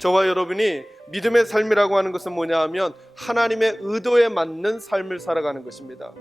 저와 여러분이 믿음의 삶이라고 하는 것은 뭐냐 하면 하나님의 의도에 맞는 삶을 살아가는 것입니다.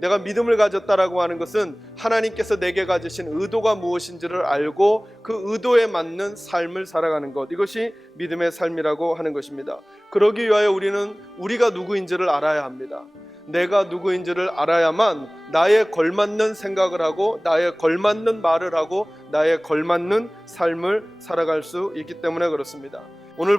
내가 믿음을 가졌다라고 하는 것은 하나님께서 내게 가지신 의도가 무엇인지를 알고 그 의도에 맞는 삶을 살아가는 것. 이것이 믿음의 삶이라고 하는 것입니다. 그러기 위하여 우리는 우리가 누구인지를 알아야 합니다. 내가 누구인지를 알아야만 나에 걸맞는 생각을 하고 나에 걸맞는 말을 하고 나에 걸맞는 삶을 살아갈 수 있기 때문에 그렇습니다. 오늘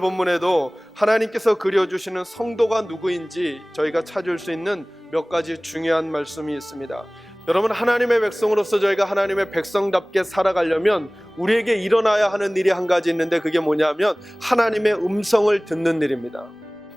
본문에도 하나님께서 그려주시는 성도가 누구인지 저희가 찾을 수 있는 몇 가지 중요한 말씀이 있습니다. 여러분 하나님의 백성으로서 저희가 하나님의 백성답게 살아가려면 우리에게 일어나야 하는 일이 한 가지 있는데 그게 뭐냐면 하나님의 음성을 듣는 일입니다.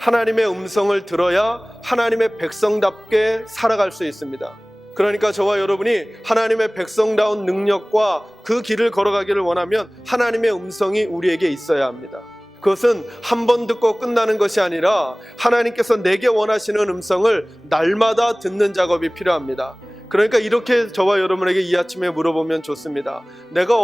하나님의 음성을 들어야 하나님의 백성답게 살아갈 수 있습니다. 그러니까 저와 여러분이 하나님의 백성다운 능력과 그 길을 걸어가기를 원하면 하나님의 음성이 우리에게 있어야 합니다. 그것은 한 번 듣고 끝나는 것이 아니라 하나님께서 내게 원하시는 음성을 날마다 듣는 작업이 필요합니다. 그러니까 이렇게 저와 여러분에게 이 아침에 물어보면 좋습니다. 내가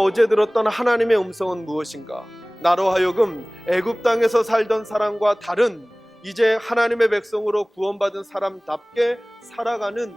어제 들었던 하나님의 음성은 무엇인가? 나로 하여금 애굽 땅에서 살던 사람과 다른 이제 하나님의 백성으로 구원받은 사람답게 살아가는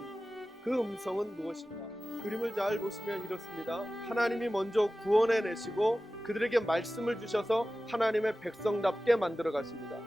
그 음성은 무엇인가? 그림을 잘 보시면 이렇습니다. 하나님이 먼저 구원해 내시고 그들에게 말씀을 주셔서 하나님의 백성답게 만들어 가십니다.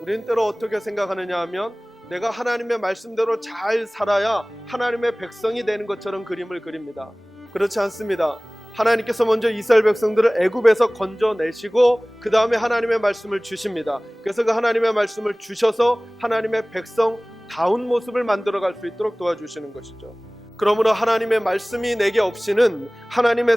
우리는 때로 어떻게 생각하느냐 하면 내가 하나님의 말씀대로 잘 살아야 하나님의 백성이 되는 것처럼 그림을 그립니다. 그렇지 않습니다. 하나님께서 먼저 이스라엘 백성들을 애굽에서 건져내시고 그 다음에 하나님의 말씀을 주십니다. 그래서 그 하나님의 말씀을 주셔서 하나님의 백성 다운 모습을 만들어갈 수 있도록 도와주시는 것이죠. 그러므로 하나님의 말씀이 내게 없이는 하나님의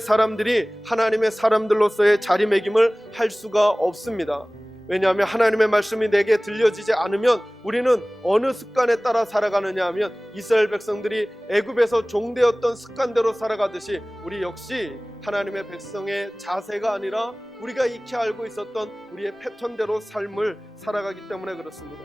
사람들이 하나님의 사람들로서의 자리매김을 할 수가 없습니다. 왜냐하면 하나님의 말씀이 내게 들려지지 않으면 우리는 어느 습관에 따라 살아가느냐 하면 이스라엘 백성들이 애굽에서 종되었던 습관대로 살아가듯이 우리 역시 하나님의 백성의 자세가 아니라 우리가 익히 알고 있었던 우리의 패턴대로 삶을 살아가기 때문에 그렇습니다.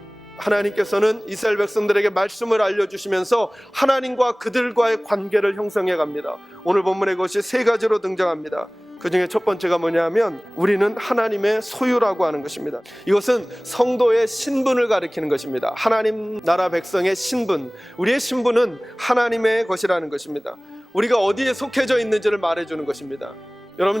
하나님께서는 이스라엘 백성들에게 말씀을 알려주시면서 하나님과 그들과의 관계를 형성해 갑니다. 오늘 본문의 것이 세 가지로 등장합니다. 그 중에 첫 번째가 뭐냐면 우리는 하나님의 소유라고 하는 것입니다. 이것은 성도의 신분을 가리키는 것입니다. 하나님 나라 백성의 신분, 우리의 신분은 하나님의 것이라는 것입니다. 우리가 어디에 속해져 있는지를 말해주는 것입니다. 여러분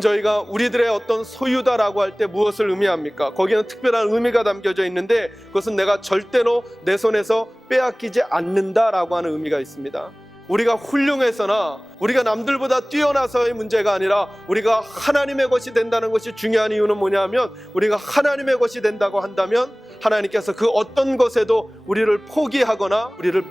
저희가 우리들의 어떤 소유다라고 할 때 무엇을 의미합니까? 거기는 특별한 의미가 담겨져 있는데 그것은 내가 절대로 내 손에서 빼앗기지 않는다라고 하는 의미가 있습니다. 우리가 훌륭해서나 우리가 남들보다 뛰어나서의 문제가 아니라 우리가 하나님의 것이 된다는 것이 중요한 이유는 뭐냐면 우리가 하나님의 것이 된다고 한다면 하나님께서 그 어떤 것에도 우리를 포기하거나 우리를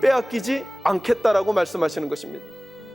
빼앗기지 않겠다라고 말씀하시는 것입니다.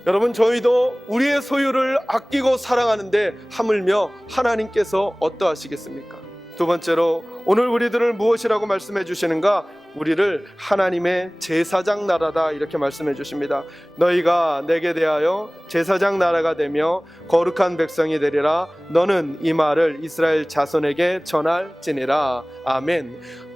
여러분 저희도 우리의 소유를 아끼고 사랑하는데 하물며 하나님께서 어떠하시겠습니까? 두 번째로 오늘 우리들을 무엇이라고 말씀해 주시는가? 우리를 하나님의 제사장 나라다 이렇게 말씀해 주십니다. 너희가 내게 대하여 제사장 나라가 되며 거룩한 백성이 되리라. 너는 이 말을 이스라엘 자손에게 전할지니라. 아멘.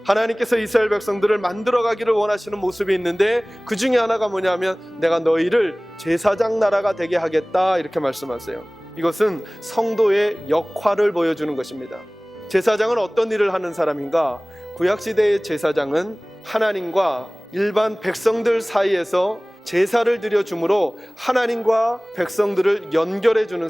하나님께서 이스라엘 백성들을 만들어 가기를 원하시는 모습이 있는데 그 중에 하나가 뭐냐면 내가 너희를 제사장 나라가 되게 하겠다 이렇게 말씀하세요. 이것은 성도의 역할을 보여주는 것입니다. 제사장은 어떤 일을 하는 사람인가? 구약 시대의 제사장은 하나님과 일반 백성들 사이에서 제사를 드려 주므로 하나님과 백성들을 연결해 주는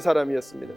사람이었습니다.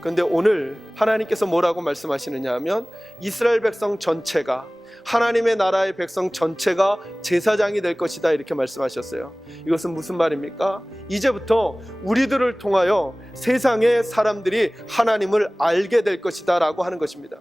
그런데 오늘 하나님께서 뭐라고 말씀하시느냐 하면 이스라엘 백성 전체가 하나님의 나라의 백성 전체가 제사장이 될 것이다 이렇게 말씀하셨어요. 이것은 무슨 말입니까? 이제부터 우리들을 통하여 세상의 사람들이 하나님을 알게 될 것이다라고 하는 것입니다.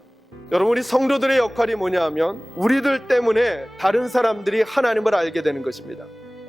여러분 우리 성도들의 역할이 뭐냐 하면 우리들 때문에 다른 사람들이 하나님을 알게 되는 것입니다.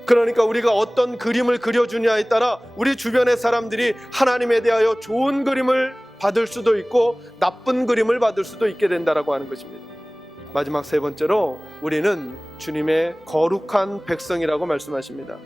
그러니까 우리가 어떤 그림을 그려주냐에 따라 우리 주변의 사람들이 하나님에 대하여 좋은 그림을 받을 수도 있고 나쁜 그림을 받을 수도 있게 된다라고 하는 것입니다. 마지막 세 번째로 우리는 주님의 거룩한 백성이라고 말씀하십니다.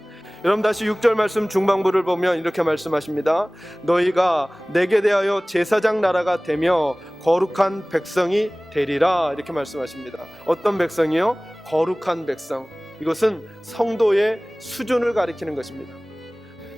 여러분 다시 6절 말씀 중반부를 보면 이렇게 말씀하십니다. 너희가 내게 대하여 제사장 나라가 되며 거룩한 백성이 되리라 이렇게 말씀하십니다. 어떤 백성이요? 거룩한 백성. 이것은 성도의 수준을 가리키는 것입니다.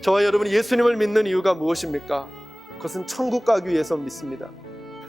저와 여러분이 예수님을 믿는 이유가 무엇입니까? 그것은 천국 가기 위해서 믿습니다.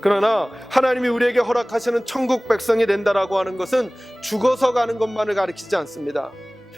그러나 하나님이 우리에게 허락하시는 천국 백성이 된다라고 하는 것은 죽어서 가는 것만을 가리키지 않습니다.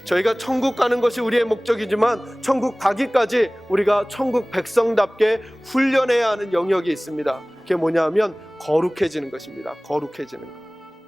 저희가 천국 가는 것이 우리의 목적이지만 천국 가기까지 우리가 천국 백성답게 훈련해야 하는 영역이 있습니다. 그게 뭐냐면 거룩해지는 것입니다. 거룩해지는 것.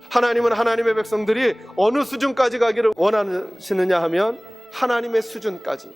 하나님은 하나님의 백성들이 어느 수준까지 가기를 원하시느냐 하면 하나님의 수준까지.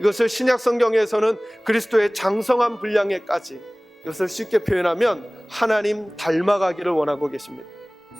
이것을 신약 성경에서는 그리스도의 장성한 분량에까지 이것을 쉽게 표현하면 하나님 닮아가기를 원하고 계십니다.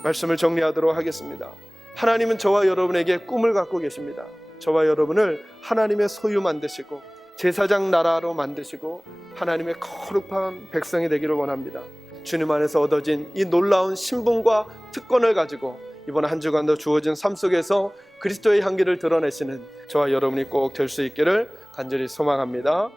말씀을 정리하도록 하겠습니다. 하나님은 저와 여러분에게 꿈을 갖고 계십니다. 저와 여러분을 하나님의 소유 만드시고 제사장 나라로 만드시고 하나님의 거룩한 백성이 되기를 원합니다. 주님 안에서 얻어진 이 놀라운 신분과 특권을 가지고 이번 한 주간도 주어진 삶 속에서 그리스도의 향기를 드러내시는 저와 여러분이 꼭 될 수 있기를 간절히 소망합니다.